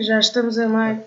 Já estamos em live.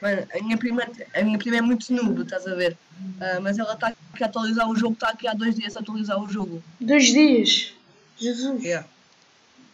Mano, a minha prima, a minha prima é muito noob, estás a ver? Ah, mas ela está aqui a atualizar o jogo, está aqui há dois dias a atualizar o jogo. Dois dias. Jesus. Yeah.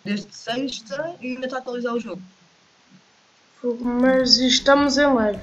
Desde sexta e ainda está a atualizar o jogo. Mas estamos em live.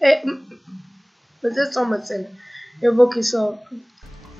É, mas é só uma cena. Eu vou aqui só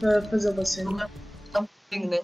para fazer uma cena. Dá um bocadinho, né?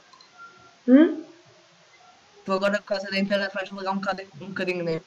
Hum? Tu agora por causa da internet vais ligar um bocadinho, um bocadinho, né?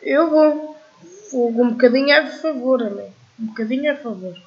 Eu vou. Fogo, um bocadinho é a favor, amigo. Um bocadinho é a favor.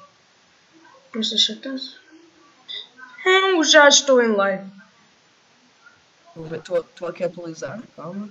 Depois deixa estar. Eu já estou em live. Estou aqui a atualizar, calma.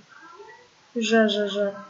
Já, já, já.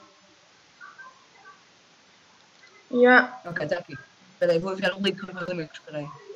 Já. Ok, está aqui. Espera aí, vou enviar o link para os meus amigos, espera aí.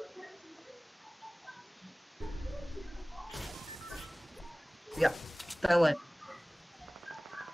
Já, está lá.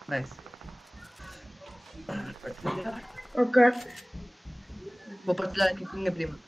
Nice. Partilhar. Ok. Vou partilhar aqui com a minha prima.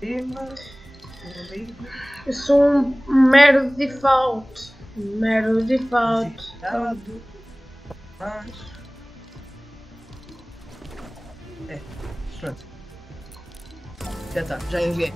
Prima. Eu sou um mero default. Mero default. Mas. É, pronto. Já tá, já enviei.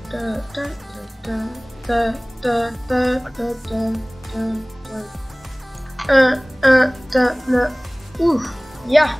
Uf, já!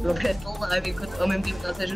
Não quero tão live enquanto ao mesmo tempo estás a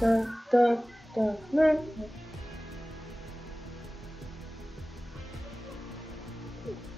tá, tá, tá, jogar.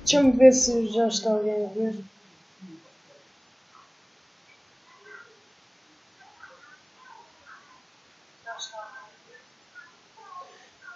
Deixa-me ver se já está alguém a ver.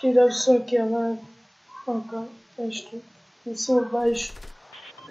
Tirar só aqui a live. Ok, isto. Isso eu vejo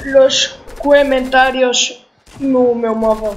nos comentários no meu móvel.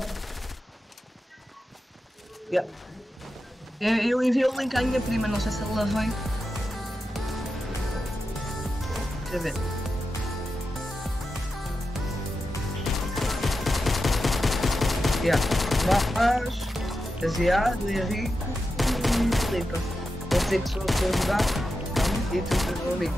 Yeah. Eu, enviei o link à minha prima, não sei se ela. Deixa eu ver. Yeah. Mas, baseado e rico flipa. Dizer que sou eu que estou a jogar calma, e tu és o meu amigo.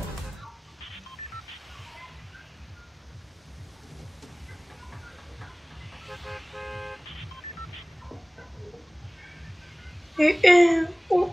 E, e, o-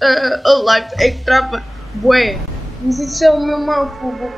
a, live é que trava. Bué. Mas isso é o meu mau fogo.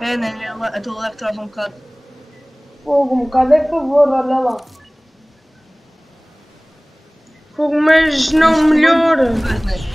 É, né? A tua live trava um bocado. Fogo, um bocado é favor, olha lá. Fogo, mas não melhora. Mas, né?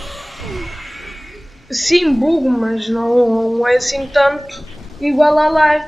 Sim, bugo, mas não, é assim tanto igual à live.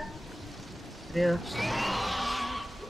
É.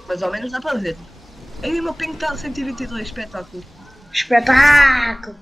Mas ao menos dá para ver. Aí meu ping está a 122, espetáculo. Espetáculo!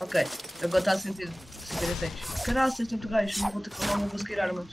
Ok, agora está a 116. Caraças, tanto gajo, não vou, ter, não vou conseguir armas.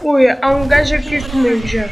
Ui, há um gajo aqui comigo já.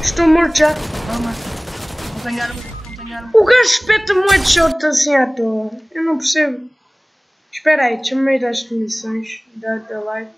Estou morto já. Calma, armas, não tenho armas. O gajo espeta-me um headshot assim à toa. Eu não percebo. Espera aí, deixa-me ir às definições da, da live.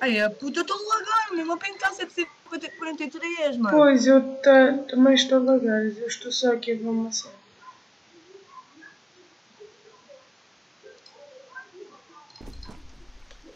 Ai, a puta, eu estou a lagar, meu meu ping está a 743, mano. Pois, eu ta- também estou a lagar. Eu estou só aqui a ver uma cena.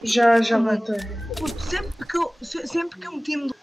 Já, já. Puto, sempre que eu, se- sempre que eu meti-me do-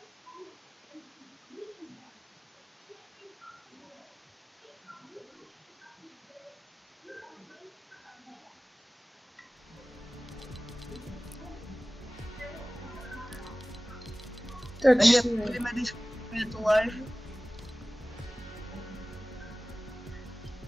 Está a minha prima diz que foi a tua live.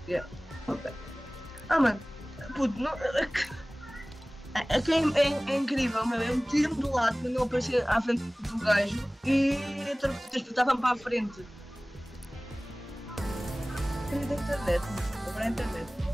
Yeah, ok. Ah, mano, puto, não... É é, é, é- incrível, meu. Eu meti-me do lado para não aparecer à frente do gajo e transportava-me para a frente. Da internet, mano. Agora é a internet.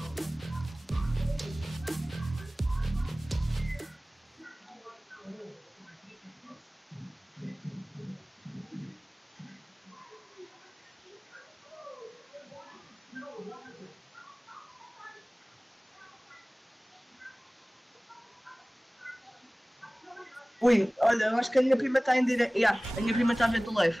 Ui, olha, eu acho que a minha prima está em direto. Yeah, a minha prima está a ver do live.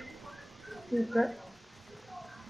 Ok.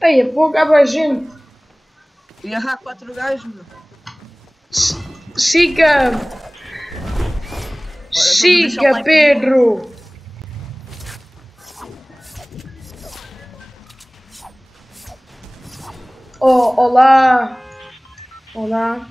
Aí, a pouco há gente. E há quatro gajos, meu. Siga! deixa Siga, o like. Pedro! Oh, olá! Olá!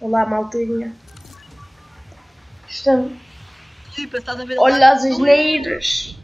Olá, maltinha! Estamos... Filipe, estás a ver Olha as asneiras!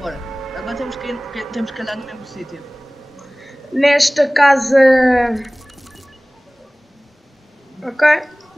Bora. Agora temos que, que- temos que andar no mesmo sítio. Nesta casa... Ok?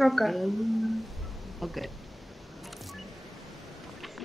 Ok. Ok.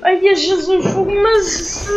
Ai, Jesus, fogo, mas.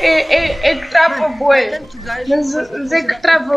É, é, é que trava bué. Mas, mas é que trava.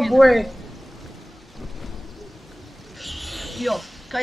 E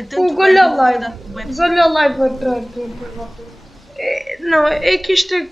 tanto Fogo, olha lá. Mas olha lá atrás. É, não, é que isto é,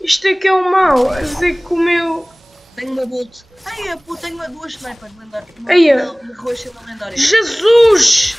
isto é que é o mau. É que o meu. Tenho uma bolt. Ai, é, pô, tenho uma duas snipers lendárias. É. uma, uma roxa e uma lendária. Jesus!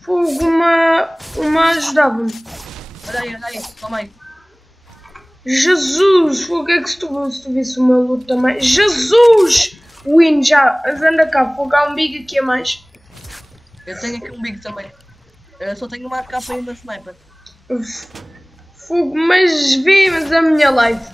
Fogo, uma. Uma ajudava-me. Olha aí, olha aí, toma aí. Jesus! Fogo, é que se tu, se tu visse o meu luto também. Jesus! Win já. Anda cá, fogo, há um big aqui a mais. Eu tenho aqui um big também. Eu só tenho uma capa e uma sniper. Fogo, mas vê mas a minha live.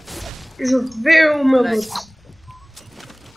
Juro, vê o meu luto.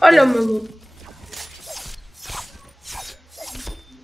Olha o meu luto.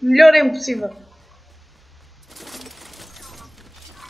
Melhor é impossível.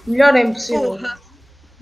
Melhor é impossível. Porra!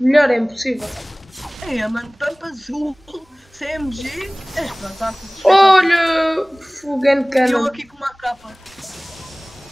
Melhor é impossível. É, mano, tampa azul, CMG, é espetáculo. Olha, and E eu aqui com uma capa.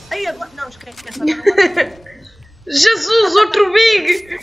Aí agora. Não, esquece. Jesus, outro big!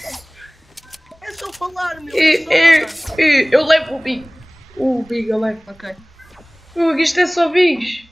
É só falar, meu. E, é e, eu levo o big. O big eu levo. Ok. Fogo, isto é só bigs.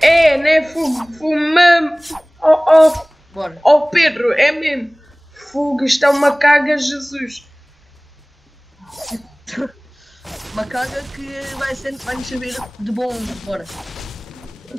É, né? Mam. Oh, oh, Bora. oh, Pedro, é mesmo. Fogo, isto é uma caga, Jesus. Uma caga que vai, ser, vai nos servir de bom. Bora.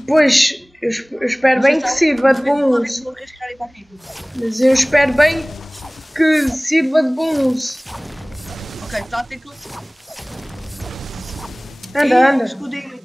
Pois, eu, eu espero bem que sirva de bom uso. Mas eu espero bem que sirva de bom uso. Ok, tático. Anda, anda. Escudinho.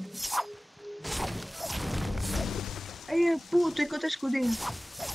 Ai, puta, enquanto escudinho.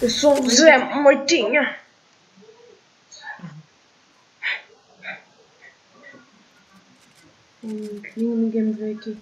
Eu sou um Zé Moitinha. Hum, ninguém me vê aqui.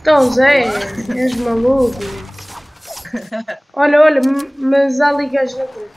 Então, Zé, és maluco. Olha, olha, mas há ligas na coisa.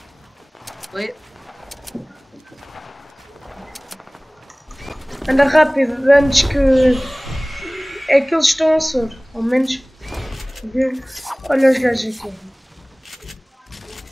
Oi? Anda rápido, antes que. É que eles estão a sor. Ao menos. Olha os gajos aqui.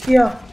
Aqui, ó.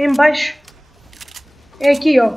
Em baixo. É aqui, ó.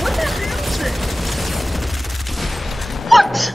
What? What?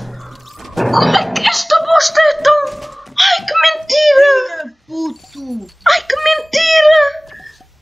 Como é que esta bosta é tão. Ai que mentira! Ai, puto! Ai que mentira!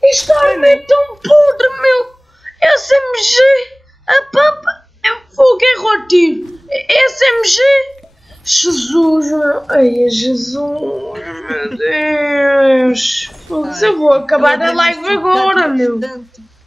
Esta arma é tão podre, meu! SMG! A pampa! É fogo, é rotivo! SMG! Jesus, meu! Ai, Jesus! Meu Deus! Fogo, eu vou acabar a live agora, meu!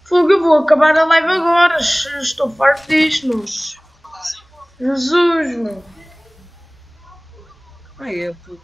Fogo, eu vou acabar a live agora! Estou farto disto, meus! Jesus, meu! Ai, é puto.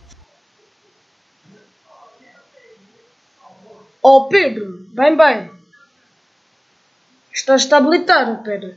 Oh Pedro, bem bem. Estás a habilitar, Pedro.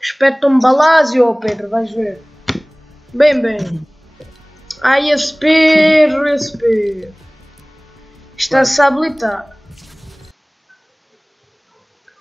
Espeta um balásio, Pedro, vais ver. Bem, bem. Ai, esse Pedro. Está-se a habilitar.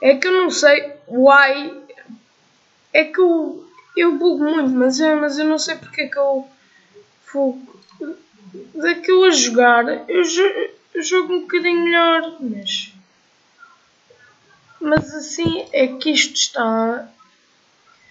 É que eu não sei why. É que o. Eu bugo muito, mas eu, mas eu não sei porque é que eu. Fogo. Daquilo a jogar, eu, eu jogo um bocadinho melhor, mas. Mas assim é que isto está.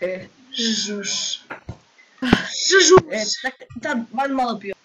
É. Jesus. Jesus! É, tá, tá, vai de mal a pior.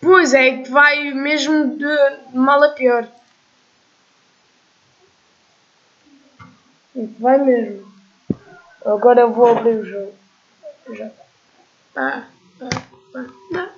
Pois é, que vai mesmo de mal a pior. É que vai mesmo. Agora eu vou abrir o jogo. Já. Ah, ah, ah, ah.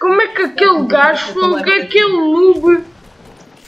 Como é que aquele gajo fogo, aquele noob?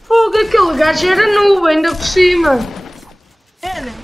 Fogo, aquele gajo era noob ainda por cima. É, né?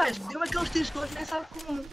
Gajo deu aqueles tiros todos, nem sabe como.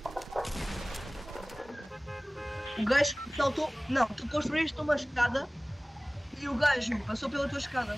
O gajo saltou. Não, tu construíste uma escada e o gajo passou pela tua escada.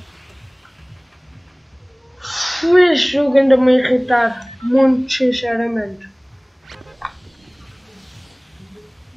Este jogo anda-me a irritar muito sinceramente.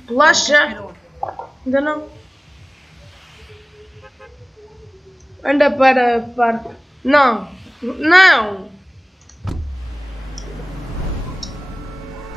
Viram? Ainda não? Anda para a parte. Não! Não!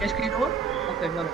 Queres cair no outro? Ok, bora.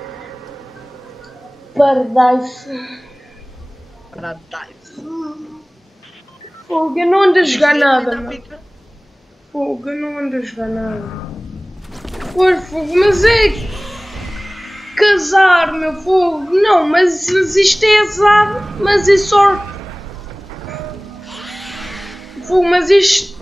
Paradise. Para dive. Fogo, eu não ando a jogar nada, Fogo, eu não ando a jogar nada. Por fogo, mas é. Casar, meu fogo. Não, mas, mas isto é azar. Mas é sorte. Fogo, mas isto.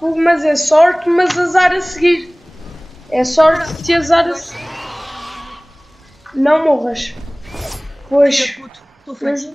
Fogo, mas é sorte, mas azar a seguir. É sorte de azar. Não morras. Pois. Pois,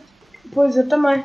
pois eu também.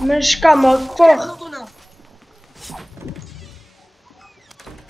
Mas calma, corre.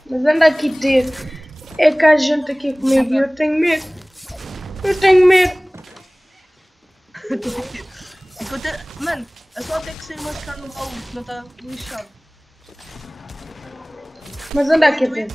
Mas anda aqui ter. É que há gente aqui comigo e eu tenho medo. Eu tenho medo. Mano, a só tem que sair uma escada no baú, não está lixado. Mas anda aqui ter.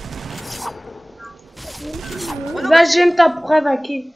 Dá gente à porrada aqui.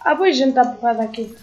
Há boa gente à porrada aqui.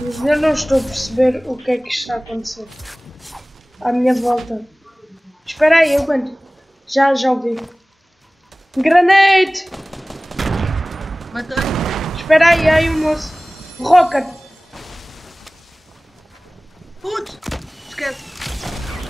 Mas eu não estou a perceber o que é que está a acontecer. À minha volta. Espera aí, eu aguento. Já, já ouvi. Granate! Matei. Espera aí, aí o moço. Rocket! Puto! Esquece.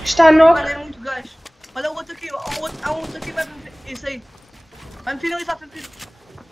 Está no. Mano, é muito gajo. Olha o outro aqui, há um outro, aqui, vai me Isso aí. Vai me finalizar, vai me.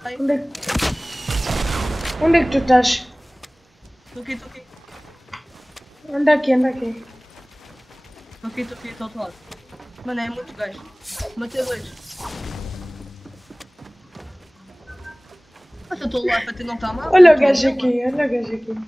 Aí, Onde é que... Onde é que tu estás? estou aqui, estou aqui. Anda aqui, anda aqui. Estou aqui, estou aqui, estou ao outro lado. Mano, é muito gajo. Matei dois. Mas eu estou lá para ti não está mal. Olha o gajo aqui, olha o gajo aqui.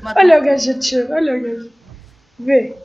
Mata. Olha o gajo a descer, olha o gajo. Vê.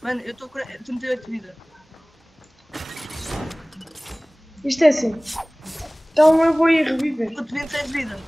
Mano, eu estou com 38 de vida. Isto é assim. Então eu vou ir reviver. Com 26 de vida.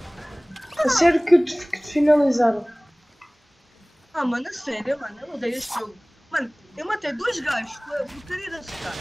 A sério que te, que te finalizaram. Ah, mano, a sério, mano, eu odeio este jogo. Mano, eu matei dois gajos com a porcaria desse cara.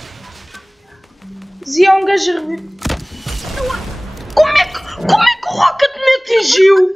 Dizia um gajo a reviver. Como é que, como é que o Rocket me atingiu?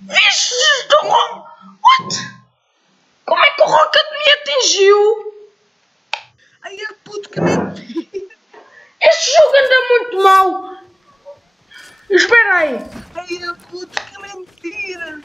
Viste do Ro... What? Como é que o Rocket me atingiu? Ai, é puto que mentira. Este jogo anda muito mal. Espera aí. Ai, é puto que mentira.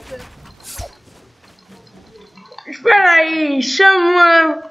Espera aí. Chama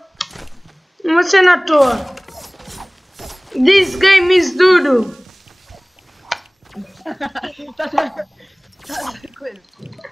uma cena à toa. This game is duro. Tá Tá.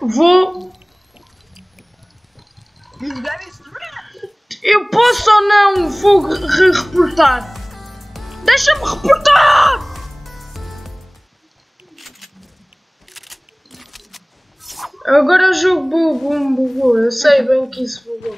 Vou. Eu posso ou não vou re- reportar? Deixa-me reportar! Agora o jogo bugou, bugou. Eu sei bem que isso bugou.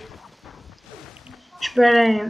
Espera aí.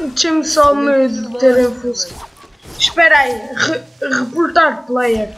Deixa-me só me deter em fusca. Espera aí. Re- reportar player.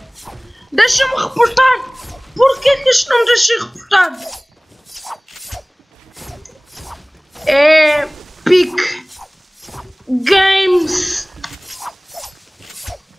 Deixa-me reportar! Porquê que isto não me deixa reportar? É Epic Games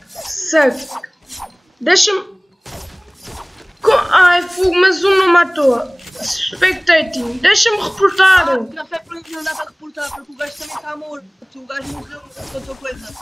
Suck. Deixa-me. Co- Ai, fogo, mas um não matou. spectating. Deixa-me reportar. Ah, não sei por não dá para reportar, porque o gajo também está morto. O gajo morreu com outra coisa.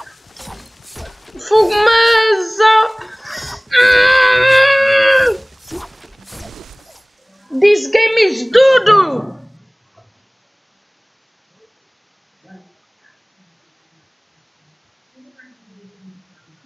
Fogo, mas... ah, hum, This game is doodoo.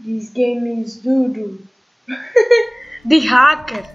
This game is doodoo. The hacker.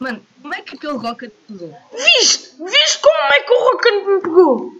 Mano, como é que aquele rocket pegou? Viste? Viste como é que o Rocket me pegou?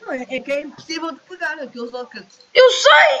Não, é, é que é impossível de pegar aqueles rockets. Eu sei!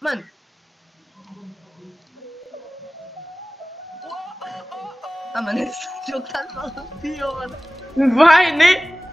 Mano, ah, mano, esse jogo está só pior. Vai, né?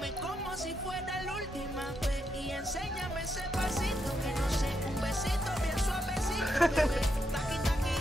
Bailame como si fuera la última vez y enséñame ese pasito que no sé, un besito bien suavecito, bebé. Taqui taqui,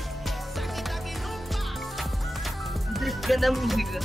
taqui taqui rumba. Tens de pegar a música.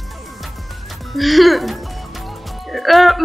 Ela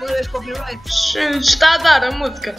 não é copyright. está a dar a música.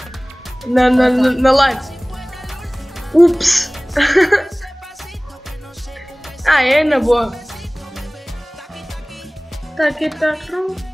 Na, na, na, na live. Ups! Ese pasito que no sé, un besito ah, é na boa. bebé. Taqui taqui, Tá aqui, tá rum.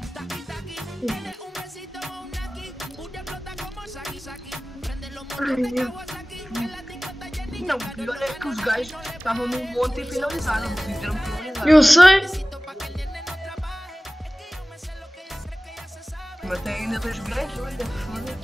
Não, o pior é que os gajos estavam num monte e finalizaram. Eu sei. No. Mas tem ainda dois gajos, olha, foda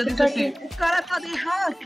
Pedro Costa disse assim: o cara tá de hack.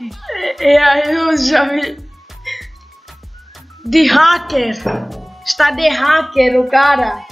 É, é, eu já vi. De hacker. Está de hacker o cara.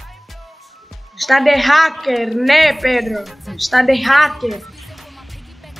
Está de hacker, né, Pedro? Está de hacker.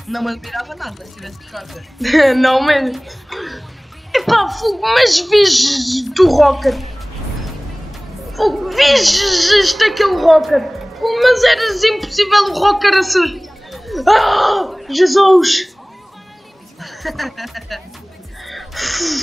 Não, mas não virava nada se tivesse hacker. Não mesmo. Epá, fogo, mas vês do Rocket. Fogo, vês daquele Rocket. Mas era impossível o Rocket acertar. Ah, Jesus.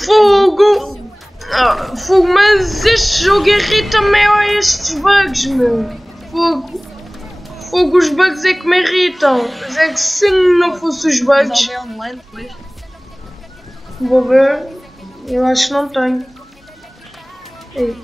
Fogo. Ah, fogo, mas este jogo irrita-me a estes bugs, meu. Fogo. Fogo, os bugs é que me irritam. Mas é que se não fosse os bugs... Vou ver. Eu acho que não tenho. Ei,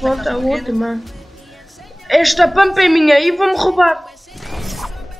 volta a casa pequena. última. Esta pampa é minha e vão-me roubar.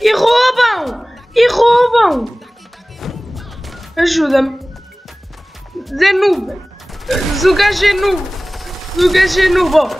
E roubam! E roubam! Ajuda-me. Zé Nube. O gajo é nube. O gajo é ó.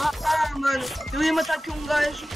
Ah, mano, eu ia matar aqui um gajo.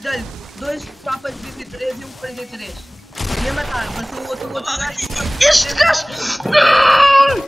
Dei-lhe dois papas de 23 e um 43. Ia matar, mas o outro, outro gajo. Este gajo. Hum!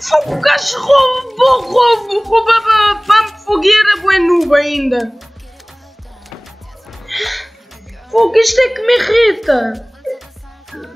Fogo, o gajo roubou, roubo, roubava pampa fogueira, boa nube ainda. Fogo, isto é que me irrita.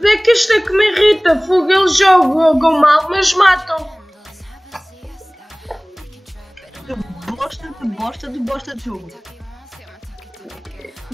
É que isto é que me irrita. Fogo, eles jogam, mal, mas matam. Bosta de bosta de bosta de jogo.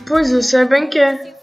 Pois, eu sei bem que é.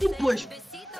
E depois,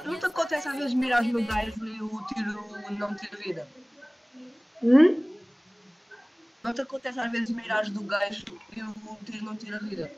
não te acontece às vezes mirar no gajo e o tiro não ter vida? Hum? Não te acontece às vezes mirar do gajo e o tiro não tira vida?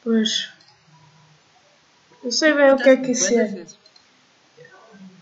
Pois. Eu sei bem o que é que isso é.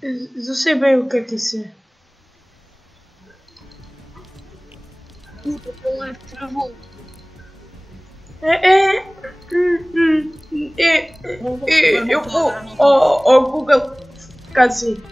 Eu sei bem o que é que isso é. Puta, o live travou. É, é, hum, hum, é, é, eu vou ao, ao Google ficar assim.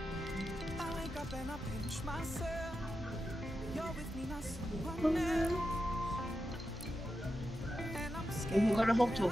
Agora voltou.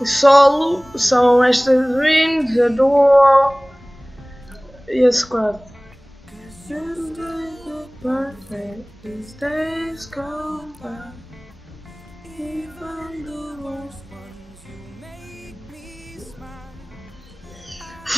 O solo são estas rings, a duo e a squad.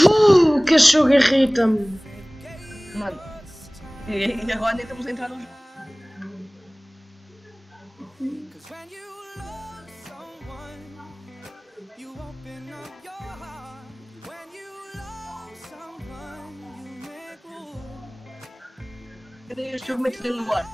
Uh, que jogo irrita-me. Mano. E, e agora nem estamos a entrar no jogo. Cadê este jogo metido no ar?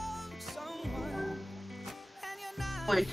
Oi.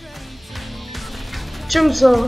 Deixa-me só.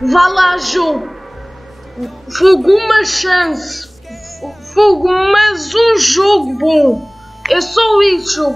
Vá lá, jogo. Fogo uma chance. Fogo, mas um jogo bom. É só isso.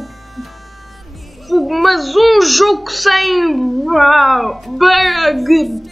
Fogo, mas um jogo sem uau, bug.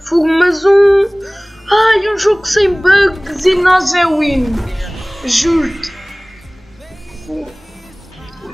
Fogo, mas um. Ai, um jogo sem bugs e nós é win. Juro-te.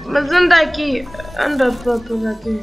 Mas anda aqui. Anda para aqui.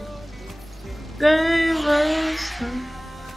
Game.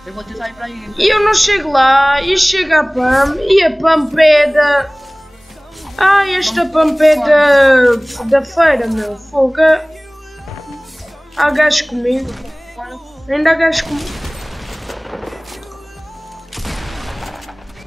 Eu vou tentar ir para aí. E eu não chego lá, e chega a Pam, e a Pam é da. Ah, esta Pam é da. feira, meu. Foga. Há gajos comigo. Ainda há gajos comigo.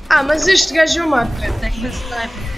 Ah, mas este gajo eu mato. sniper.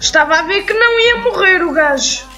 Estava a ver que não ia morrer o gajo.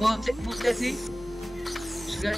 Assim. Cheguei.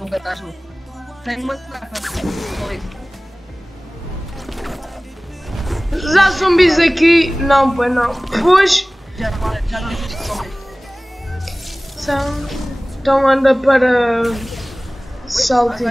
Um fantasma. Tem uma isso. Já zumbis aqui. Não, pois não. Pois. Já não já não existe. São. Então anda para. Salto.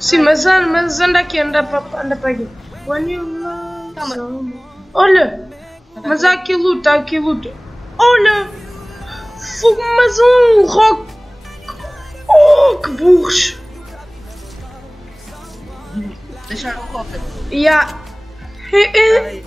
Sim, mas anda, mas anda aqui, anda para anda para aqui. Calma. Olha! Mas há aqui luta, há aqui luta. Olha! Fogo, mas um rock. Oh, que burros! Deixaram o rocket. Ter- eh,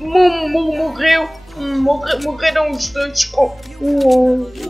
mo- mo- Morreu! Morre- Morreram os dois com o,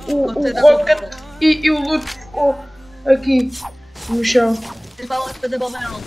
o, o Rocket e, o Luto ficou aqui no chão. Tem balas para double barrel.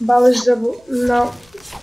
Balas da. bo- Não.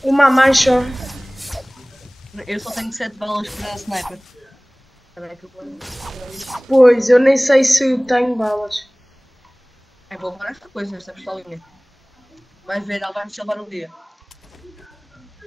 Uma a mais só. Eu só tenho 7 balas para sniper. Eu vou. Pois, eu nem sei se tenho balas. Eu vou levar esta coisa, esta pistolinha. Vai ver, ela vai me salvar um dia.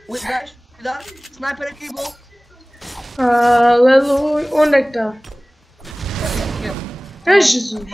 Ui, gajo, cuidado. Sniper aqui, bom. Aleluia. Onde é que está? É Jesus.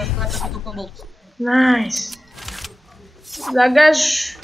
Eu. Nice. Dá gajos.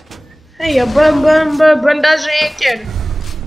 Ei, a bam, bam, bam, bandagem é que quero.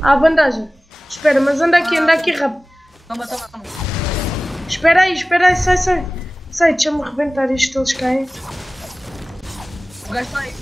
Ah, bandagem. Espera, mas anda aqui, anda aqui rápido. Toma, toma, toma. Espera aí, espera aí, sai, sai. Sai, deixa-me rebentar isto, eles caem. O gajo está aí.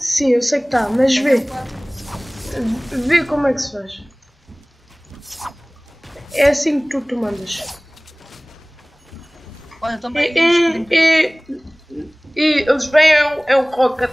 Sim, eu sei que está, mas vê. Vê como é que se faz. É assim que tu te mandas. Olha, E, também. e, e, e eles vêm é um, é um rocket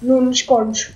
no, nos cornos.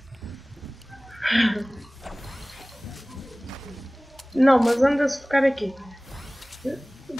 Não, mas anda-se ficar aqui.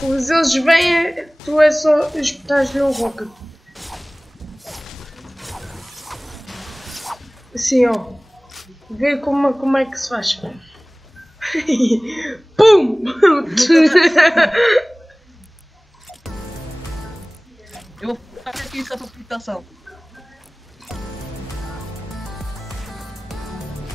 Pois eles vêm, tu é só espetar-lhe um rocket. Assim, ó. Vê como, como é que se faz. Pum! Eu vou ficar aqui só para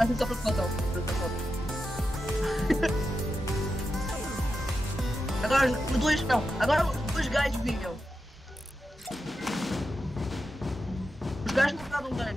aqui só proteção. proteção. Agora, os dois não. Agora os dois gajos vinham. Os gajos não estavam bem.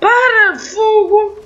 Para, fogo!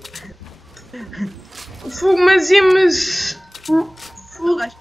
Fogo, mas íamos. O gajo.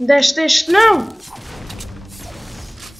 Desce, desce, não!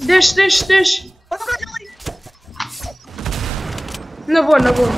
Desce, desce, desce! Na boa, na boa.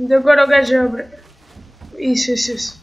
E agora o gajo abre. Isso, isso, isso.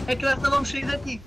É que nós estávamos cheios daqui.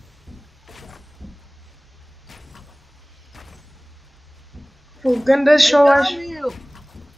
O ganda show acho.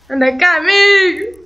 Anda cá, amigo!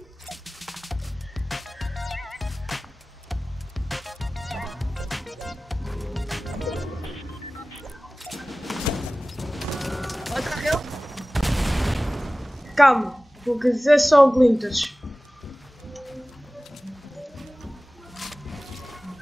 Calma, vou dizer só o Glinters.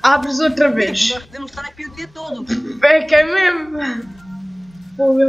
Abres outra vez. Nós podemos estar aqui o dia todo. É que é mesmo.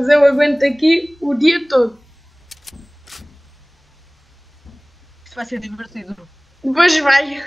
Dizer, eu aguento aqui o dia todo. Isto vai ser divertido. Depois vai.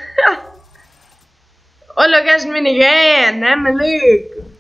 Olha o gajo de minigame, né, maluco?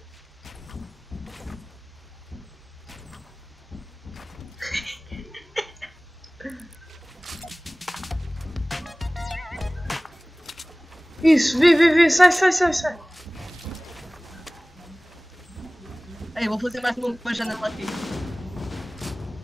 Isso, vi, vi, vi, sai, sai, sai, sai. Ei, vou fazer mais uma, janela aqui.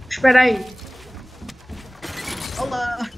Espera aí. Olá.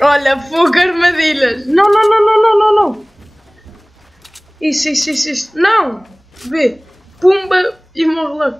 Olha, fogo armadilhas. Não, não, não, não, não, não, não. Isso, isso, isso, isso. Não. Vê. Pumba e morre.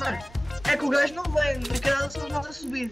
Mano, é que o gajo não vem. Cara só nós a subir.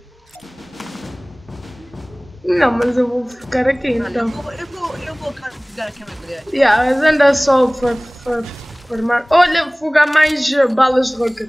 Não, mas eu vou ficar aqui então. eu vou, eu vou, eu vou carregar a câmera do gajo. Yeah, mas anda só para for, formar. Olha, fugar mais balas de roca.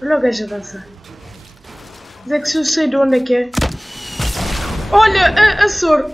Olha o gajo a dançar. Mas é que se eu sei de onde é que é. Olha, a, a soro.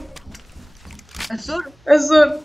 A soro? A soro.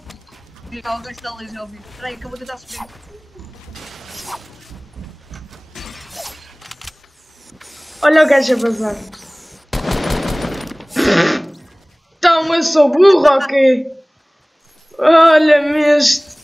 E o gajo está ali já ouvi. Espera aí que eu vou tentar subir. Olha o gajo a vazar. Então, eu sou burro, ok? Olha-me este.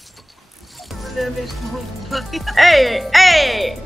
Olha, vê este. Ei, ei!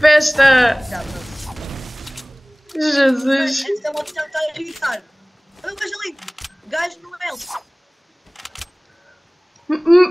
Festa! Jesus! Esta é uma opção que está a irritar. Olha o gajo ali. Gajo no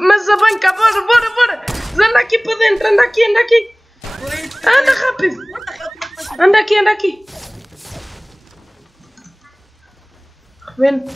Mas a banca, bora, bora, bora! Anda aqui para dentro, anda aqui, anda aqui! Anda rápido! Anda aqui, anda aqui! Rebento!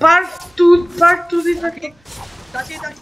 Parte tudo, parte tudo e está aqui. Está aqui, está aqui.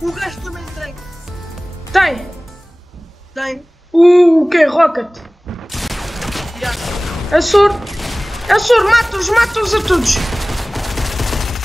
O gajo também tem. Tem! Tem. O que? Rocket! Já. A Sor! A Sor, mata-os, mata-os a todos!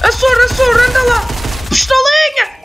A Sor, a Sor, anda lá! Pistolinha!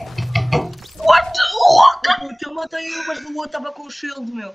What? O Rocket! Puta, eu matei um, mas o outro estava com o shield, meu.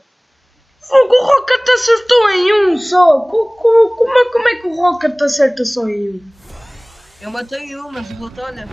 Fogo, o Rocket acertou em um só! Co- co- Como, é- como é que o Rocket acerta só em um? Eu matei um, mas o outro, olha.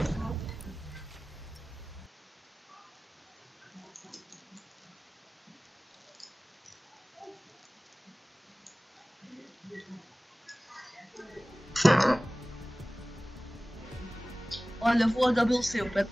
Olha, vou a WC, pera.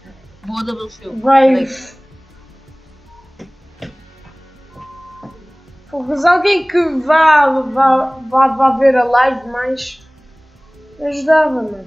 Vou a WC. Vai. Mas alguém que vá, vá, vá, vá ver a live mais ajudava,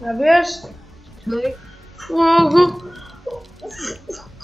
veste? Peraí. Fogo!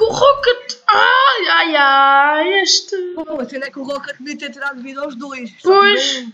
O Rocket! Ai, ai, ai! Este! Pô, a cena é que o Rocket devia ter tirado vida aos dois. Pois. um.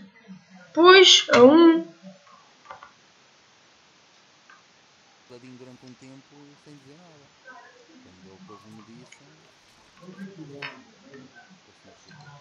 Pois, a um. Ladinho durante um tempo sem dizer nada. Quando ele depois me disse.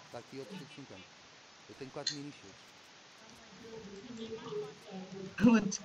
Está aqui outro 150. Eu tenho 4 mini shields. Vamos.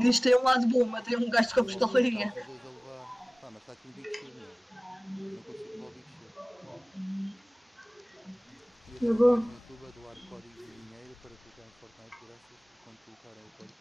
Isto tem um lado bom, matei um gajo com a pistolinha. Pá, mas está aqui um meu. Eu não consigo levar o. E Eu eu vou. no YouTube a doar códigos de dinheiro para colocar em Fortnite graças quando colocarem o código.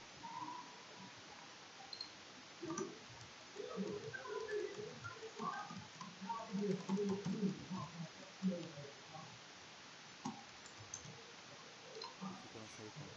Ficaram sem a conta.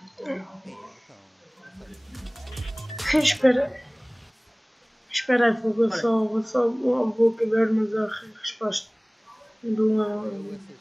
É, então. a sério. Espera. Espera aí, vou, só, vou só vou, vou acabar, mas a re- resposta do disso.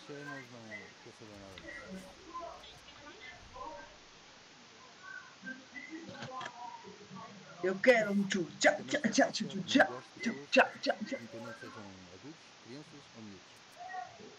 Eu quero um tchu tchá tchá tchá tchu tchá tchu tchá tchá tchá. Independente sejam adultos, crianças ou miúdos.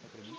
É para mim?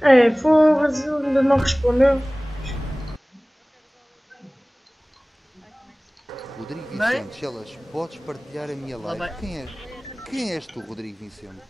É, foda-se, ainda não respondeu. Rodrigo? Vicente, Chelas, podes partilhar a minha live? Quem és? Quem és tu, Rodrigo Vicente?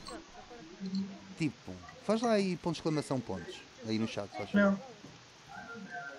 Tipo, faz lá aí ponto de exclamação pontos. Aí no chat, faz. Não.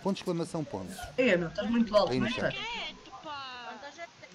Ponto de exclamação pontos. É, meu, estás muito alto, Aí no não chat. estás? Quieto, pá!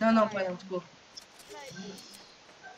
Não, não, pai, não te vou.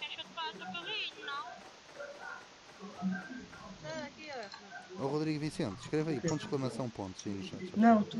Queres que eu te passe o carrinho, não? Ó Rodrigo Vicente, escreve aí, ponto de exclamação pontos aí no chat. faz Não, tu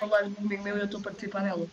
falares de um amigo meu e eu estou a participar nela.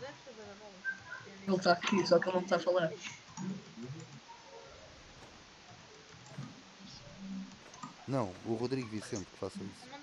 Deve saber a bola. Ele está aqui, só que ele não está a falar. Não, o Rodrigo Vicente que faça isso.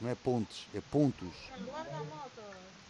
Não é pontos, é pontos.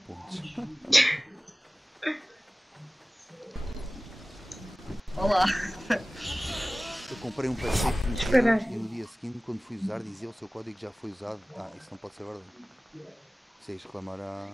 Pontos. Olá. Eu comprei um PC de 20 Espera euros aí. e no dia seguinte, quando fui usar, dizia o seu código já foi usado. Ah, isso não pode ser verdade. Vocês reclamará.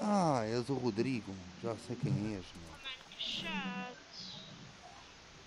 Ah, és o Rodrigo. Já sei quem és. Mano.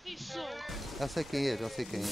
Isso. Já sei quem é, já sei quem é.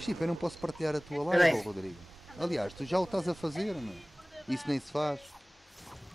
Chico, eu não posso partilhar a tua live, Rodrigo. Aliás, tu já o estás a fazer, não é? Isso nem se faz.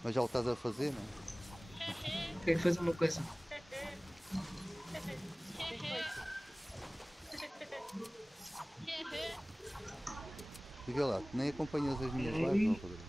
Mas já o estás a fazer, não é? Quem fez uma coisa? E vê lá, tu nem acompanhas as minhas lives, ó, Rodrigo.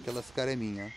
Aquela secar é minha.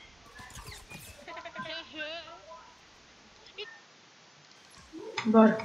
Bora.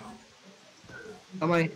Tá bem.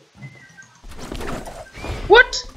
What?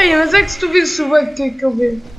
Ei, mas é que se tu visse o bug que ele vê. Oh,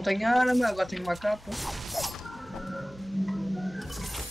Não tenho arma, agora tenho uma capa.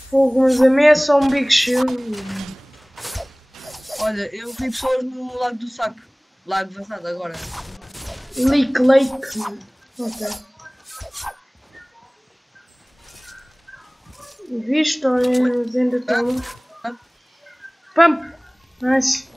Fogo, mas a minha é um big shield. Olha, eu vi pessoas no Lago do Saco. Lago vazado agora. Leak, lake. Ok. Mas ainda estão lá. Ah, Pump. Nice.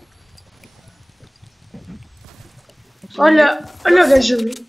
Olha, olha o gajo ali.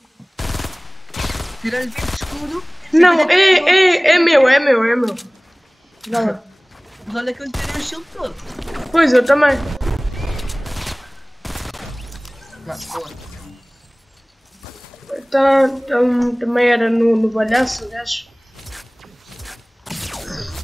Tirei-lhe 20 de escudo. Não, é, é, é meu, é meu, é meu. Lá. Mas olha que eu tirei o shield todo. Pois, eu também. Boa. Então, então, também era no, no balhaço, gajo.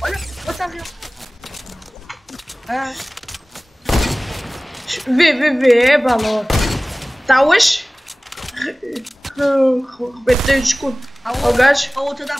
Olha, outra rio. Ah, Vê, vê, vê, é bala. Tauas. Rebentei o escudo a ao outra, gajo. a outra dá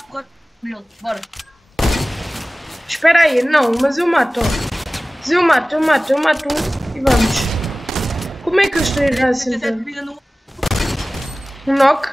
nele. Bora. Espera aí, não, mas eu mato. Mas eu mato, eu mato, eu mato um e vamos. Como é que eu estou a errar assim? 17 de tanto? vida no. Um knock.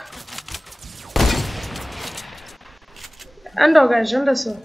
Anda o gajo, anda só.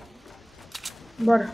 Bora.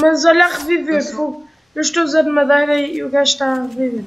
Mas olha a reviver, fogo. Eu estou usando madeira e o gajo está a reviver.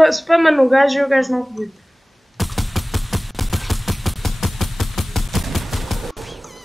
Spa- spama no gajo e o gajo não revive.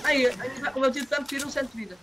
Ai, o meu tiro tanto tirou 7 de vida.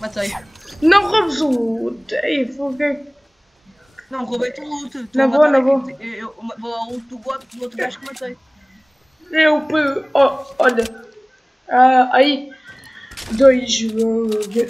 Matei. Não roubes o loot. Ei, fogo. é- Não, o loot. Tu Na a boa, matar na aqui. Eu, eu vou ao loot do God do outro gajo que matei. Eu, pe- ó, olha, ah, aí dois,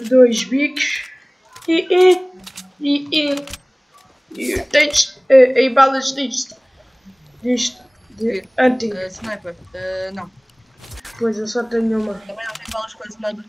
dois bicos e, e, e, e, e tens eh, aí balas disto, disto, de anti, Uh, sniper. Uh, não. pois eu só tenho uma. Também não tenho balas com sniper.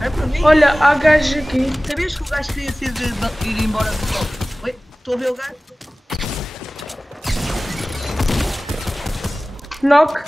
É para mim. Olha, há gajo aqui, Sabias que o gajo queria ser de, de- ir embora do sol? Oi? Estou a ver o gajo? knock,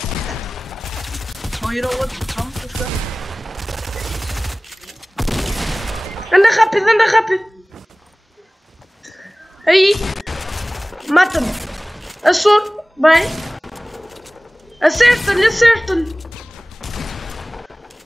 Vão ir ao outro. Vamos, vamos jogar. Anda rápido, anda rápido. Aí. Mata-me. Assou. Bem. Acerta-lhe, acerta-lhe.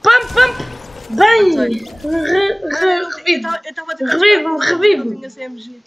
Pump, pump. Bem. Re, re, revive. CMG.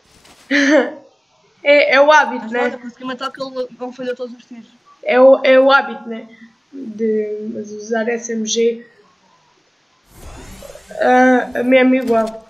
É, é o hábito, Mas né? nada, consegui matar que ele não falhou todos os tiros. É o, é o hábito, né? De usar SMG. A minha é igual.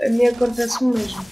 A minha acontece o mesmo.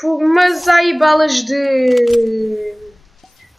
Fogo, Mas há aí balas de.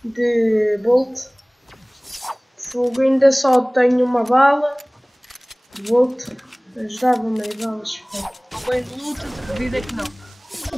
de Bolt. Fogo, ainda só tenho uma bala. De Bolt. Ajudava-me aí balas. bem de luta, de vida que não.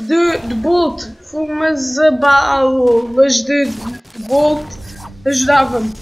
De, de Bolt. Fogo, mas a balas de, de Bolt ajudava-me.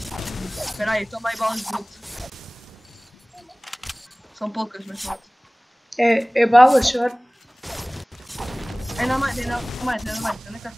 Espera aí, toma aí balas de luta. São poucas, mas pronto. É, é balas, senhor? Ainda mais, ainda mais, ainda mais, anda cá.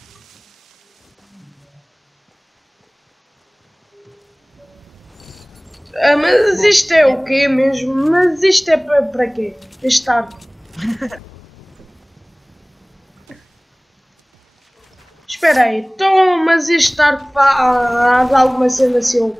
Ah, mas isto é o quê mesmo? Mas isto é para, para quê? Este arco. Espera aí, então, mas este arco faz alguma cena assim?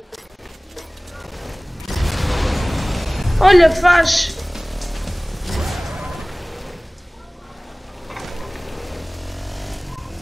Olha, faz.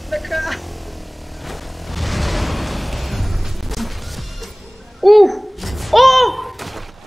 Anda cá. Uh! Oh!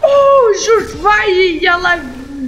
Oh! Justo, vai e ela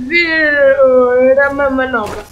ver a ma- manobra.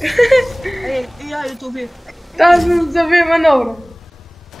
Ei, ei, ai, eu estou a ver. Estás-nos a ver a manobra?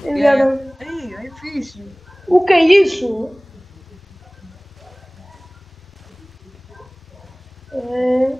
É, não- Ei, é fixe. O que é isso? É...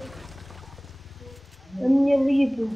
A minha vida.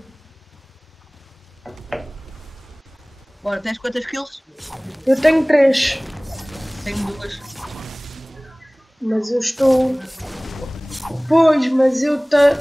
Bora, tens quantas kills? Eu tenho três, Tenho duas. mas eu estou. Pois, mas eu ta...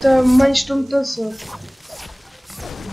também estou muito só.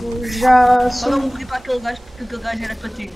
Eu já Só não sou. morri para aquele gajo porque aquele gajo era para ti.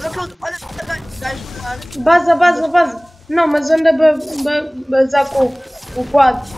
Olha outro, olha gajo, gajo. Baza, baza, baza. Não, mas anda a ba ba bazar com o quadro.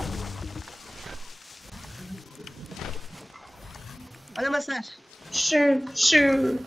Olha maçãs. Xiu, xiu.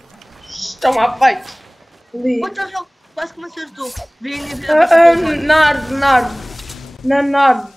Estão à feito. Ali. What the hell? Quase que me acertou. Vida Ah, passar ah, pelo ar. na árvore, na árvore. Na, na árvore.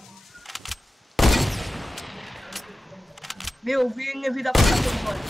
Meu, vi a minha vida a passar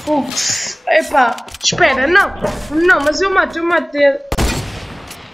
pelo ar. Ups. Epá, espera, não. Não, mas eu mato, eu matei.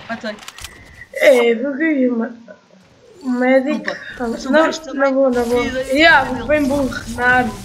Matei. É, porque eu mato. O médico. Opa, Não, não vou, não vou. Yeah, bem burro, na árvore.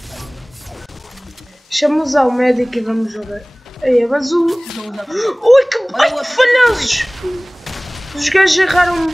Chama usar o médico e vamos jogar. Aí, mas o. Ui, que, ai, que falhanços! Os gajos erraram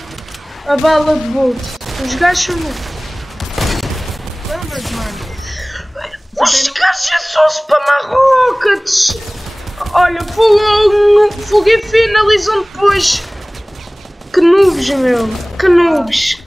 a bala de bolt. Os gajos são. Vamos, mano. Os gajos é só spamar rockets! Olha, fogo, fogo e finalizam depois. Que noobs, meu. Que noobs.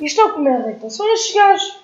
Isto é o que me irrita. São estes gajos.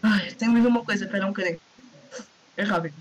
Ai, tenho mesmo uma coisa, espera um bocadinho. É rápido.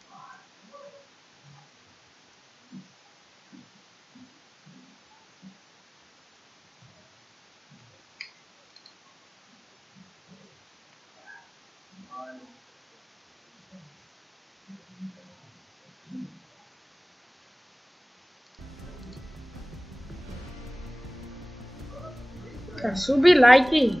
Tá, sub like.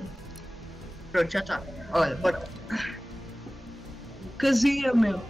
Pronto, já está. Olha, bora. Casinha, meu.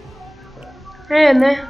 É, né?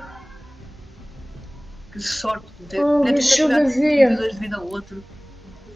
Que sorte. Ter, Oh, tirado chuvazinha. 22 de vida ao outro.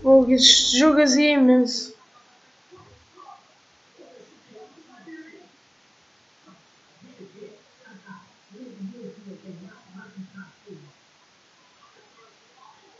Fogo, este jogo é imenso.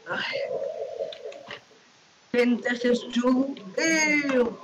Ai. Quem detesta este jogo? Eu!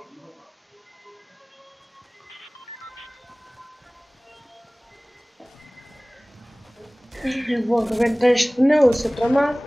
Eu vou arrebentar este pneu, seu tramado.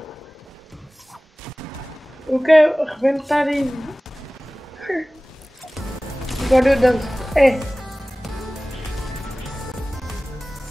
Eu quero arrebentar e. Agora eu danço. É,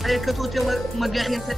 Olha que eu estou a ter uma, uma guerra entre,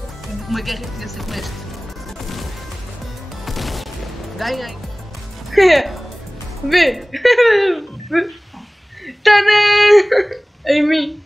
uma guerra intensa com este. Ganhei. Vê! Tadã! Em mim!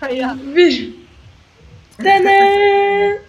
Ai, ah. Vês? Tadã!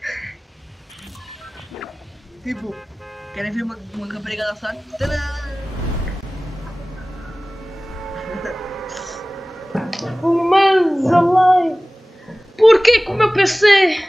Tipo, querem ver uma, uma rapariga dançar? Tadã! Mas alive! Porquê que o meu PC?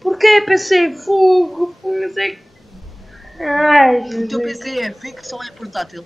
Porquê PC? Fogo! Não sei. Ai, O teu Jesus. PC é fixo ou é portátil?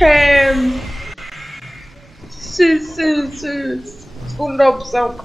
É... Se, se, se, segunda opção.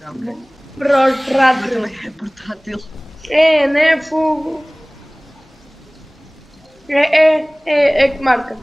Não, ok. Para os O meu pratos. também é portátil. É, né? Fogo. É, é, é, é que marca.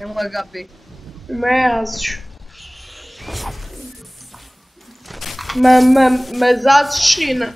É um HP. Mas. Ma, ma, mas asos China.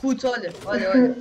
Putz, olha, olha, olha.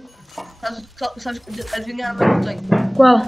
Sabes, sabes, adivinhar a arma que eu tenho? Qual?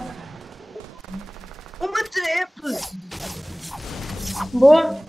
Uma trap! Boa?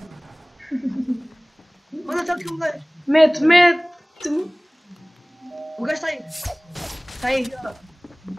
Olha, está aqui um gajo. Mete, mete. O gajo está aí. Está aí. ó.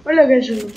Olha, gajo.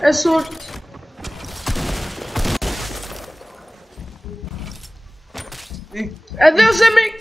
É sorte. Adeus, amigo.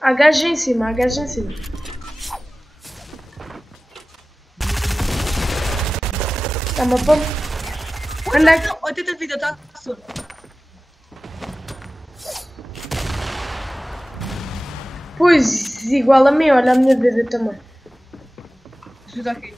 Há gajo em cima, há gajo em cima. Dá uma pompa. Anda aqui. 80 de vida, tá? Pois, igual a mim, olha a minha vida também. Ajuda aqui.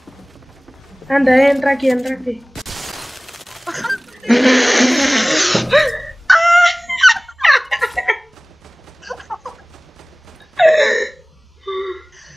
Anda, entra aqui, entra aqui.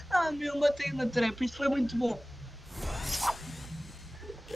Ah, meu, matei uma trap. Isto foi muito bom.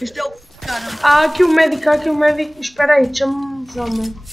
Isto é o cara. Há aqui o médico, aqui o médico. Espera aí, chama-me já o médico.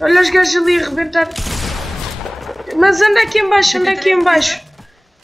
Olha os gajos ali a arrebentar. Mas anda aqui em baixo, anda aqui em baixo.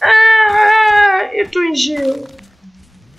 Ah, eu estou em gelo.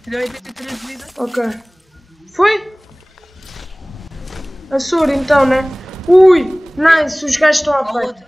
Deu 83 de vida. Ok. Foi? A Sura então, né? Ui, nice, os gajos estão à A frente.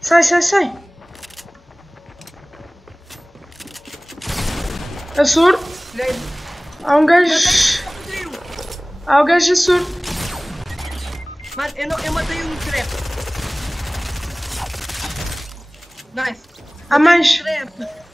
Sai, sai, sai. A Sura, Tirei. há um gajo. Há um gajo a Sura. Mano, eu, não, eu matei um trap. Nice. Há mais. Trap.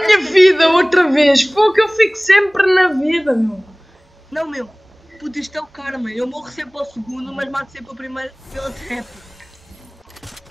Minha vida outra vez. Pô, que eu fico sempre na vida, meu. Não, meu. Puta, isto é o karma. Eu morro sempre ao segundo, mas mato sempre ao primeiro pela trap.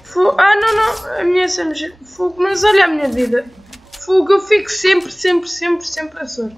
Fogo. Ah, não, não. A minha SMG. Fogo, mas olha a minha vida. Fogo, eu fico sempre, sempre, sempre, sempre a sorte.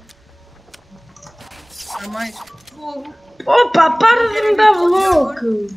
Há mais. Fogo. Opa, para de me dar louco.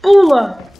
Pula.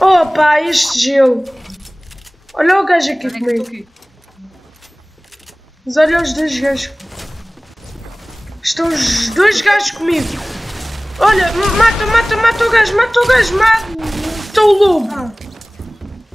Opa, este gelo. Olha o gajo aqui comigo. Mas olha os dois gajos. Estão os dois gajos comigo. Olha, mata, mata, mata o gajo, mata o gajo, mata. Estou o lobo.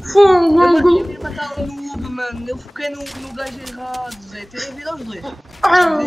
Fogo, Eu matei- longo. eu matar o noob, mano. Eu fiquei no, no gajo errado, Zé. Terem vida aos dois. Ah,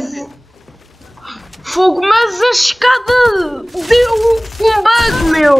Fogo, mas a escada deu um bug, meu.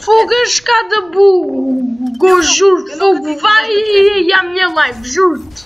Fogo, a escada bugou, juro-te. Fogo, vai e à minha live, juro-te.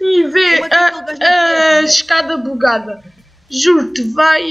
E vê a, a escada bugada. Juro-te, vai,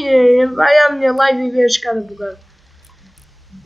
vai à minha live e vê a escada bugada.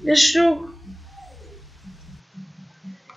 Este jogo.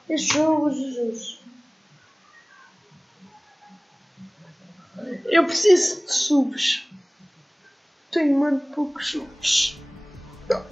Este jogo, Jesus. Eu preciso de subs. Tenho muito poucos subs. Não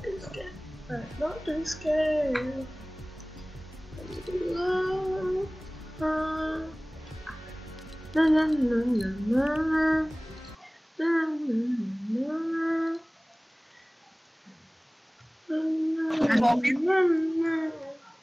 na, ouvir? na, na.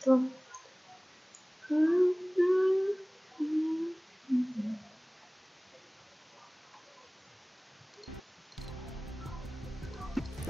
Tô.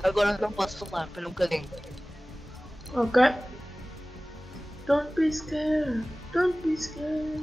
Agora não posso falar, espera um bocadinho. Ok. Don't be scared. Don't be scared.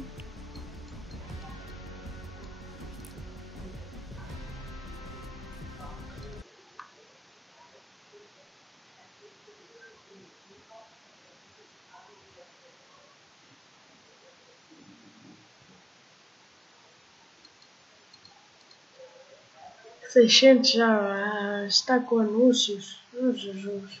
Seiscentos já está com anúncios. Jesus.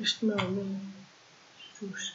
Este meu amigo. Jesus.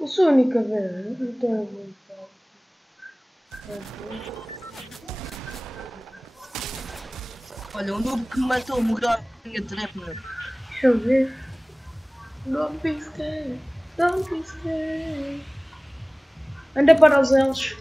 Eu sou a única vez. Não tenho vontade. Olha, o noob que me matou morreu à minha trap, mano. Deixa eu ver. Don't be scared. Don't be scared. Anda para os elos.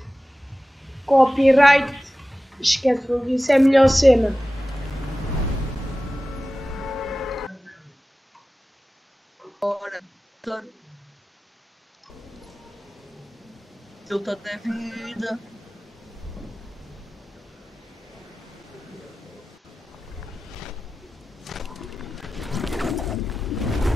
Copyright. Esquece, isso é a melhor cena. Ora, doutor. Luta da vida.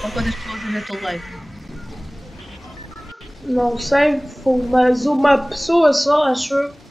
São quantas pessoas a ver teu live? Não sei, mas uma pessoa só, acho eu.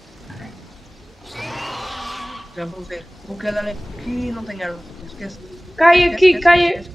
Já vou ver. Vou quedar aqui não tenho arma. Esquece. Cai aqui, Esquece, cai.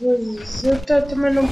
Pois, eu ta- também não.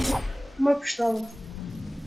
Uma pistola.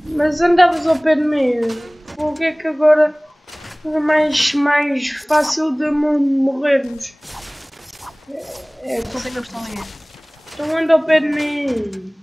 Mas andavas ao pé de mim. O que é que agora é mais, mais fácil de mo- morrermos? É, Só tenho a pistola aí. então anda ao pé de mim.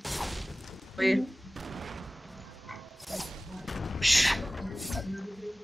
Psh.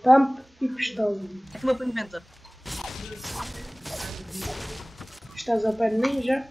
Pump e pistola. É que punho venta. Estás ao pé de mim já?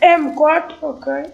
M4, ok.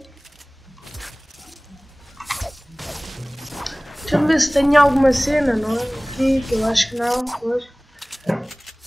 Deixa-me ver se tem alguma cena, não é? Aqui, que eu acho que não, pois.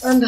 Anda.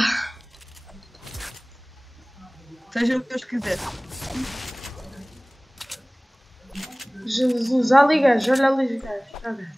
Seja o que Deus quiser. Jesus, ali gajo, olha ali os gajos, olha.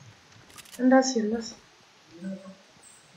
Anda assim, anda assim.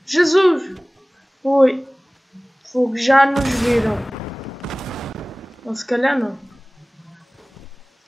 Jesus! Oi. Fogo, já nos viram. Ou se calhar não.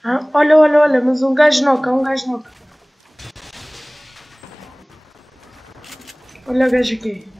Ah, olha, olha, olha, mas um gajo noca, um gajo noca. Olha o gajo aqui.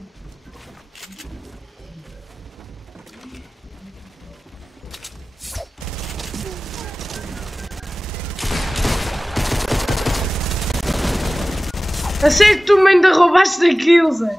A sério tu me ainda roubaste daquilo, Zé.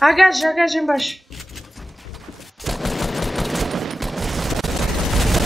Há gajo, há gajo em baixo.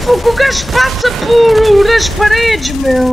O que o gajo passa por as paredes, meu.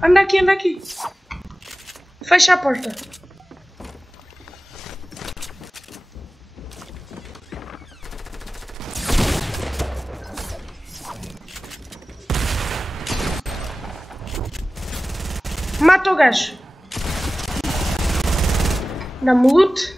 Anda aqui, anda aqui. Fecha a porta. Mata o gajo. Dá-me loot.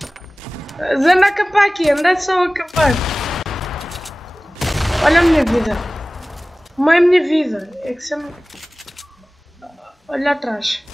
Anda a acampar aqui, anda só a acampar. Olha a minha vida. Uma é a minha vida. É que se eu... Olha atrás.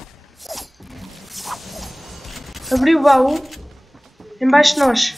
Abri o baú. Embaixo de nós.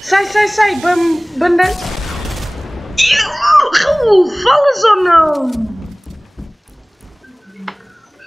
Sai, sai, sai. Bam, banda... Falas ou não?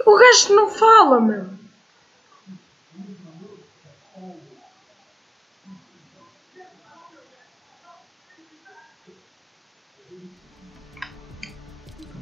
O gajo não fala, meu.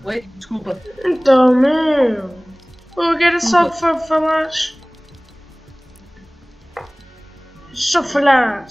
Oi? Desculpa. Então, meu. Eu era só para falar. Só falar.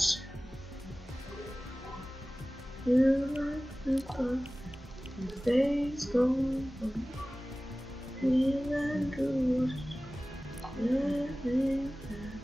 You like on. Feeling good, living there.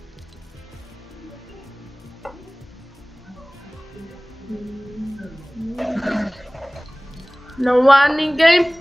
Não há ninguém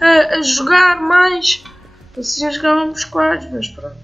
a, jogar mais. Assim jogávamos quase, mas pronto.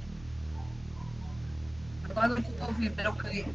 Agora não estou a ouvir, espera um bocadinho.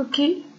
Aqui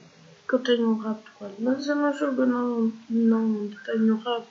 eu tenho um rabo de coelho, mas eu não jogo, não, não tenho rabo.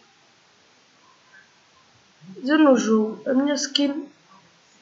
Eu não jogo, a minha skin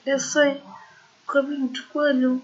é sem rabinho de coelho.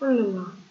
Olha lá.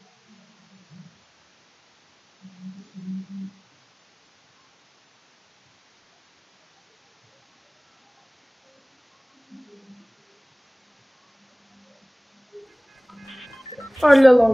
Olha lá.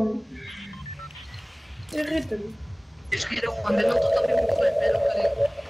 Irrita-me. Tens que ir aonde? Eu não estou ouvir muito bem, espera um bocadinho.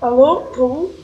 Alô, Raul?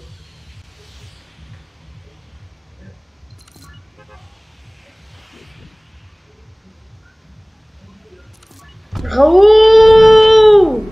Raul!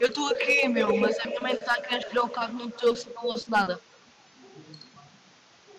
Eu estou aqui, meu, mas a minha mãe está a querer escolher o carro, não estou não ouço nada.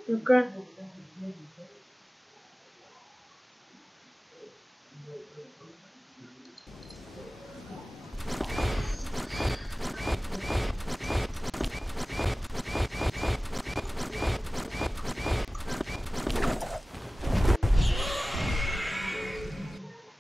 Ok.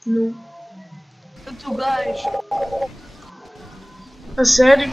Não. Tanto gajo. A sério?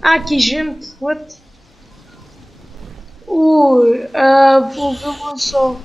Há aqui gente, what? Ui, ah, vou, eu vou só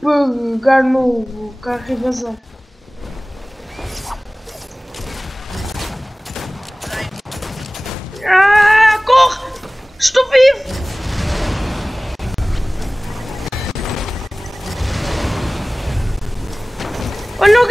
pegar no carro e vazar.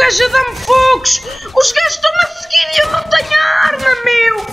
Gajo a dar-me fogos! Os gajos estão-me a seguir e eu não tenho arma, meu!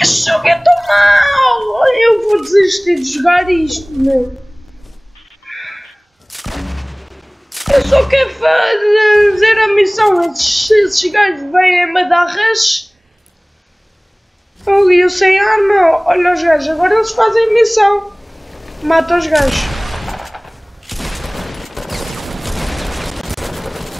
Este jogo é tão mau! Eu vou desistir de jogar isto, meu! Eu só quero fazer a missão. Esses, esses gajos vêm-me dar rush. E eu sem arma. Olha os gajos, agora eles fazem a missão. Mata os gajos.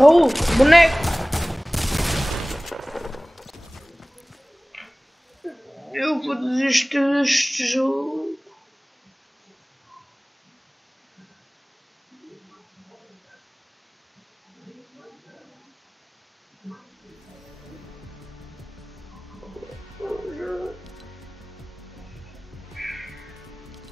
Oh, boneco. Eu vou desistir deste jogo.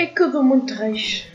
É que eu dou muito reis.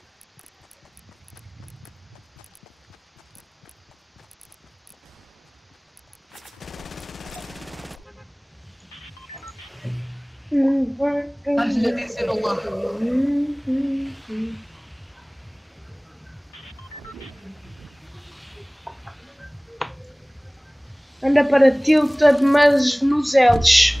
Anda para tilted, mas nos L's.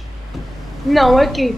Não, aqui.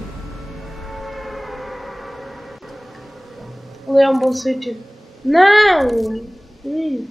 Ali é um bom sítio. Não! Hum.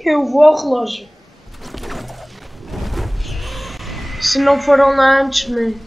Eu vou ao relógio. Se não foram lá antes de mim.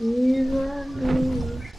E vamos.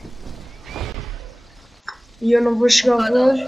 E eu não vou chegar ao relógio.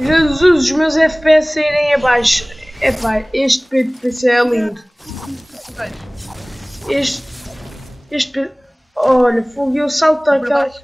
Jesus, os meus FPS saírem abaixo. Epá, este PC é lindo. Este. Este. Olha, fogo, eu salto Para aquela. baixo.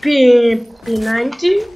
P, P90.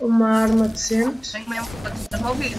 Uma arma decente. Tenho mesmo. Estás a ouvir?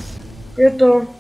Eu estou.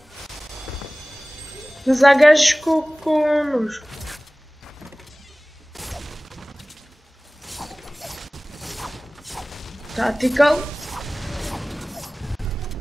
Mas há gajos com, connosco. Tactical.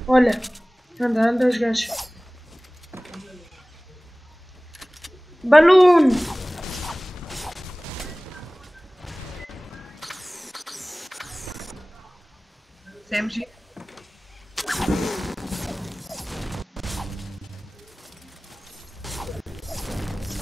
Olha. Anda, anda os gajos. Balloon! CMG.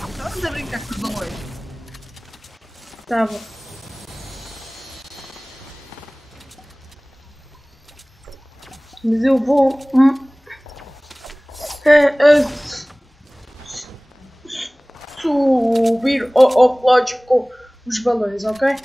Estávamos a brincar com os balões. Tava. Mas eu vou. hum, é, é, subir ao, ao relógio com os balões, ok?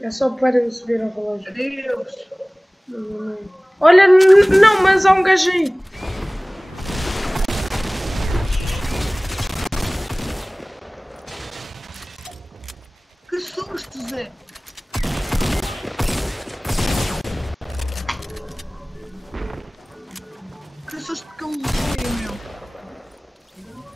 É só para eu subir ao relógio. Olha, não, mas há um gajo aí.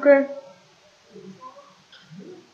Quê?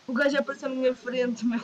O gajo apareceu na minha frente, meu.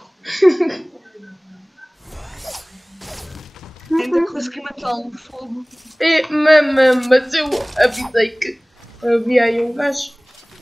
Ainda consegui matá-lo no fogo. É, mama, mas eu avisei que havia aí um gajo.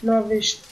Não viste?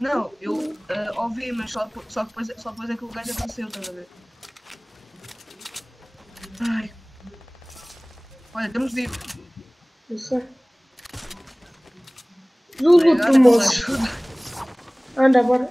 Não, eu ah, ouvi, mas só, só, depois, só depois é que o gajo apareceu, estás a ver? Ai. Olha, temos de ir. Eu sei. Obrigada tu moço. Anda, bora.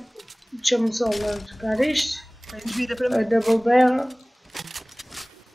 Deixa-me só tocar isto. A double barrel.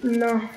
Não.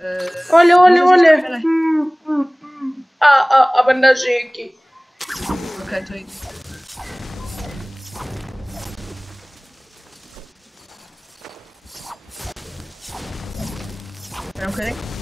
Ah, Olha, olha, olha. espera aí. Hum, hum, hum. Ah, ah, a bandagem aqui. ok, estou aí. Espera um bocadinho.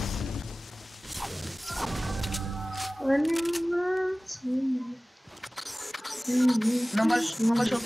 Não vais, não ouvir.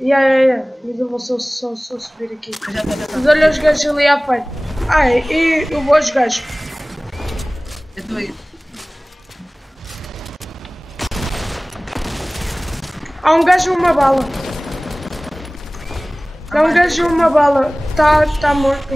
Yeah, yeah, yeah. Mas eu vou só, só, só subir aqui. Já está, já. Mas olha os gajos ali à frente. Ai, e eu vou aos gajos. Eu estou aí. Há um gajo e uma bala. Há um gajo e uma bala. Tá, tá morto.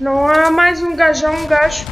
Não há mais um gajo, há um gajo.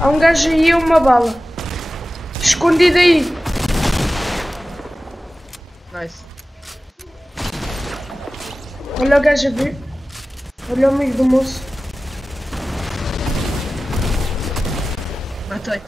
Há um gajo aí e uma bala. Escondido aí. Nice. Olha o gajo a vir. Olha o amigo do moço. Matei.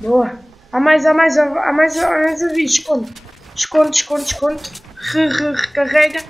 Boa. Há mais, há mais, há mais, há mais a vir. Esconde. Esconde, esconde, esconde. Re, re, recarrega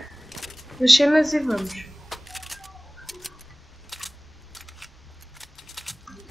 as cenas e vamos.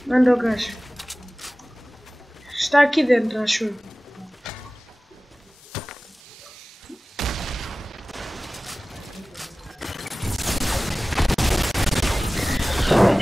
Manda o gajo. Está aqui dentro, acho eu.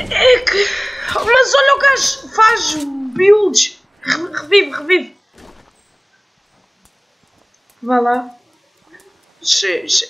É que. Mas olha o gajo! Faz builds! Re- Revive, revive! Vá lá.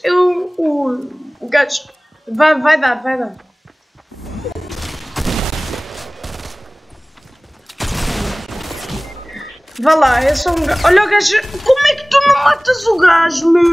Eu, o, o gajo. Vai, vai dar, vai dar. Vá lá, é só um gajo. Olha o gajo. Como é que tu não matas o gajo, meu?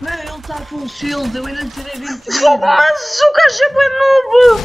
Não, ele está com shield, eu ainda lhe tirei 20 de Fogo, vida. mas o gajo é bem noob!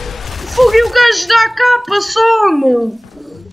Fogo e o gajo dá a capa só, meu!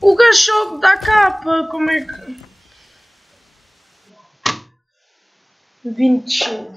O gajo só dá a capa, como é que. 27. 27.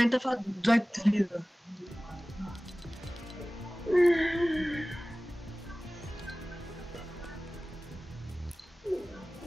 Também falar de 18 de vida.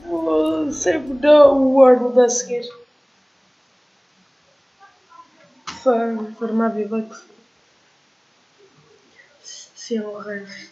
Vou sempre dar o World a seguir. Fa- Formar V-Bucks. Se é o resto.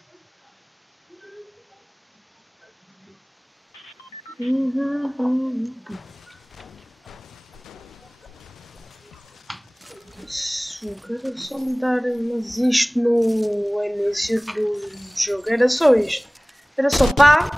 Se era só me dar, mas isto no início do jogo era só isto. Era só pá,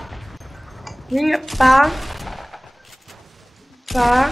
vinha pá, pá,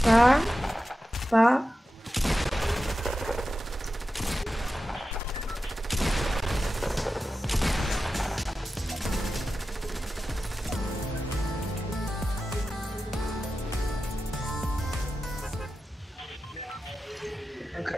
pá, pá.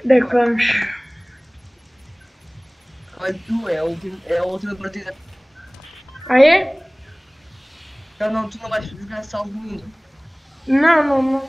Vamos? Olha, tu é a última, é a última partida. Ah é? Então não, tu não vais jogar salvo nenhum. Não, não, não.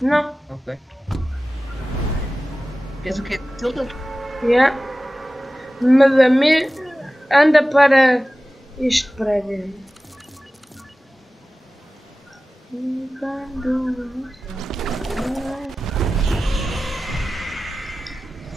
Não. Ok. Queres o quê? Tilted? Yeah. Mas a me anda para este prédio. Fo-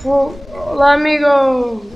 Olá amigo!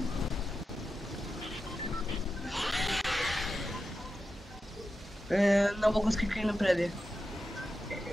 Eh, não vou conseguir cair no prédio.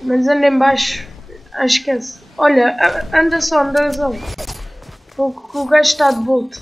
Mas anda em baixo. Ah, esquece. Olha, anda só, anda só. O, o gajo está de volta.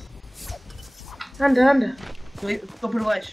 Anda, anda. Estou- Estou por baixo.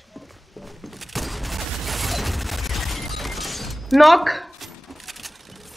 Knock!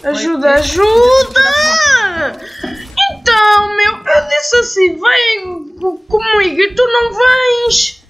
Ajuda, ajuda! Então, meu, eu disse assim, vem co- comigo e tu não vens!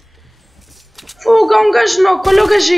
Fogo, há um gajo knock, olha o gajo!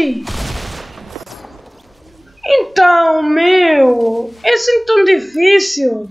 Então, meu, é assim tão difícil!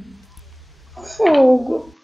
Fogo!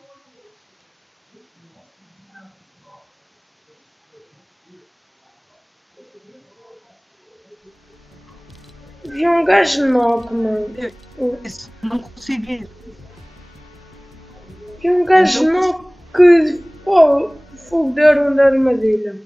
Vi um gajo knock, mano. Eu, isso, não consigo ir. E um gajo não que pô, foderam da armadilha.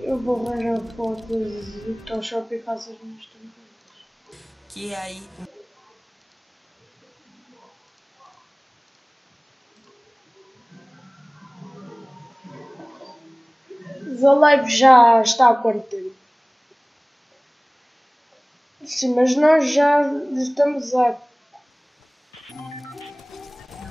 Eu vou arranjar fotos do Photoshop e faço as minhas tampas. Que aí? Mas a live já está a quanto tempo? Sim, mas nós já estamos a.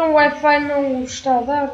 Então o Wi-Fi não está a dar.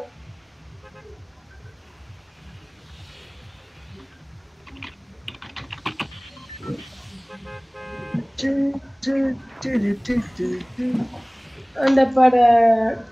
Anda para.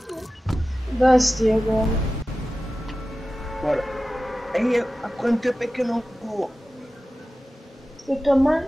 Dusty agora. Bora. Aí, há quanto tempo é que eu não vou? Eu também.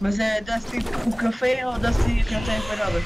Mas é dá-se tipo o café ou dá-se já tem parada?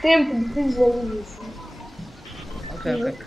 Tempo de visualização. Ok, ok.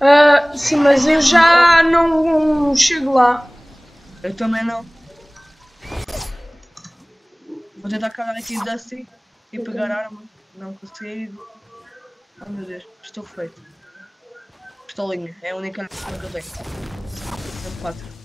Ah, sim, mas eu já não chego lá. Eu também não. Vou tentar calar aqui em Dusty e pegar arma. Não consegui. Oh meu Deus, estou feito. Pistolinha, é a única arma que eu tenho. Tenho quatro.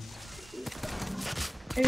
Oh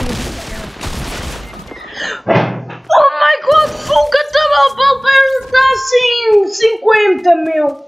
my god, fuga, Double Barrel dá assim 50, meu.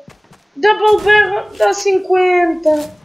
Double Barrel dá 50.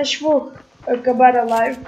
Acho que vou acabar a live.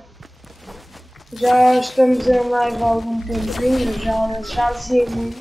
Já estamos em live há algum tempinho, já, já dizia muito.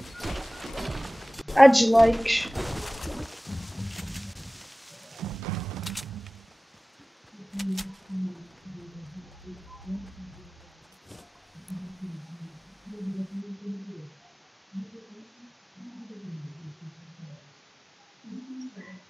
Há dislikes.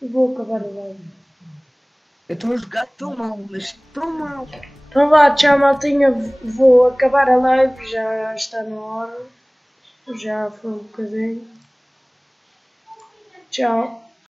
Vou acabar a live. Eu estou a jogar tão mal, mas tão mal. Então vá, tchau maltinha, vou acabar a live, já está na hora. Já foi um bocadinho. Tchau.